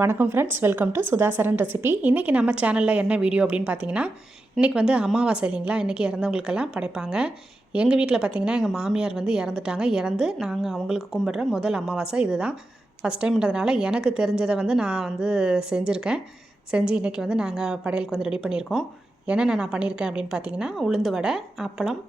வணக்கம் friends welcome to Sudhasaran recipe இன்றைக்கி நம்ம சேனலில் என்ன வீடியோ அப்படின்னு பார்த்தீங்கன்னா இன்றைக்கி வந்து அமாவாசை இல்லைங்களா? இன்றைக்கி இறந்தவங்களுக்கெல்லாம் படைப்பாங்க. எங்கள் வீட்டில் பார்த்தீங்கன்னா எங்கள் மாமியார் வந்து இறந்துட்டாங்க. இறந்து நாங்கள் அவங்களுக்கு கும்பிடுற முதல் அமாவாசை இதுதான். ஃபஸ்ட் டைம்ன்றதுனால எனக்கு தெரிஞ்சதை வந்து நான் வந்து செஞ்சுருக்கேன். செஞ்சு இன்றைக்கி வந்து நாங்கள் படையலுக்கு வந்து ரெடி பண்ணியிருக்கோம். என்னென்ன நான் பண்ணியிருக்கேன் அப்படின்னு பார்த்தீங்கன்னா உளுந்து வடை அப்பளம்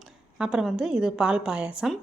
அப்புறம் வந்து இது பால் பாயாசம்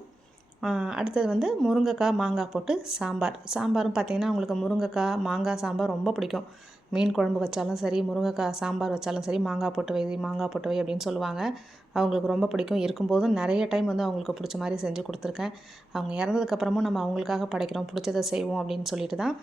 அடுத்தது வந்து முருங்கைக்காய் மாங்காய் போட்டு சாம்பார். சாம்பாரும் பார்த்தீங்கன்னா உங்களுக்கு முருங்கைக்காய் மாங்காய் சாம்பார் ரொம்ப பிடிக்கும். மீன் குழம்பு வச்சாலும் சரி முருங்கைக்காய் சாம்பார் வச்சாலும் சரி மாங்காய் போட்டு வை மாங்காய் போட்டு வை அப்படின்னு சொல்லுவாங்க. அவங்களுக்கு ரொம்ப பிடிக்கும். இருக்கும்போதும் நிறைய டைம் வந்து அவங்களுக்கு பிடிச்ச மாதிரி செஞ்சு கொடுத்துருக்கேன். அவங்க இறந்ததுக்கப்புறமும் நம்ம அவங்களுக்காக படைக்கிறோம் பிடிச்சதை செய்வோம் அப்படின்னு சொல்லிட்டு தான்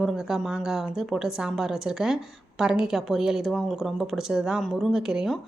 முருங்கைக்காய் மாங்காய் வந்து போட்டு சாம்பார் வச்சுருக்கேன். பரங்கிக்காய் பொரியல் இதுவும் அவங்களுக்கு ரொம்ப பிடிச்சது தான். முருங்கைக்கீரையும்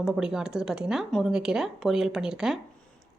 ரொம்ப பிடிக்கும். அடுத்தது பார்த்திங்கன்னா முருங்கைக்கீரை பொரியல் பண்ணியிருக்கேன்.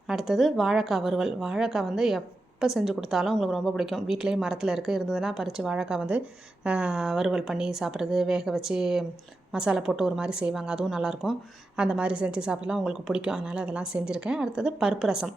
அடுத்தது வாழைக்காய் வறுவல். வாழைக்காய் வந்து எப்போ செஞ்சு கொடுத்தாலும் உங்களுக்கு ரொம்ப பிடிக்கும். வீட்லேயும் மரத்தில் இருக்குது இருந்ததுன்னா பறித்து வாழைக்காய் வந்து வறுவல் பண்ணி சாப்பிட்றது வேக வச்சு மசாலா போட்டு ஒரு மாதிரி செய்வாங்க. அதுவும் நல்லாயிருக்கும் அந்த மாதிரி செஞ்சு சாப்பிட்லாம். உங்களுக்கு பிடிக்கும். அதனால் அதெல்லாம் செஞ்சுருக்கேன். அடுத்தது பருப்பு ரசம்.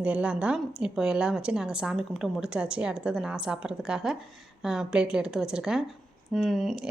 இது எல்லாம் தான் இப்போ எல்லாம் வச்சு நாங்கள் சாமி கும்பிட்டு முடிச்சாச்சு. அடுத்தது நான் சாப்பிட்றதுக்காக பிளேட்டில் எடுத்து வச்சுருக்கேன்.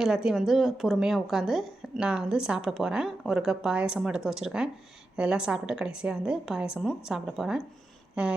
எல்லாத்தையும் வந்து பொறுமையாக உட்காந்து நான் வந்து சாப்பிட போகிறேன் ஒரு கப் பாயசமும் எடுத்து வச்சுருக்கேன். இதெல்லாம் சாப்பிட்டு கடைசியாக வந்து பாயசமும் சாப்பிட போகிறேன்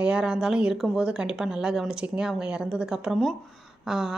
யாராக இருந்தாலும் இருக்கும்போது கண்டிப்பாக நல்லா கவனிச்சிக்கிங்க. அவங்க இறந்ததுக்கப்புறமும்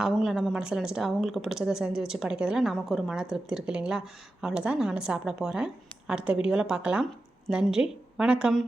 அவங்கள நம்ம மனசில் நினச்சிட்டு அவங்களுக்கு பிடிச்சதை செஞ்சு வச்சு படைக்கிறதுல நமக்கு ஒரு மன திருப்தி இருக்கு இல்லைங்களா? அவ்வளோதான் நானும் சாப்பிட போகிறேன் அடுத்த வீடியோவில் பார்க்கலாம். நன்றி. வணக்கம்.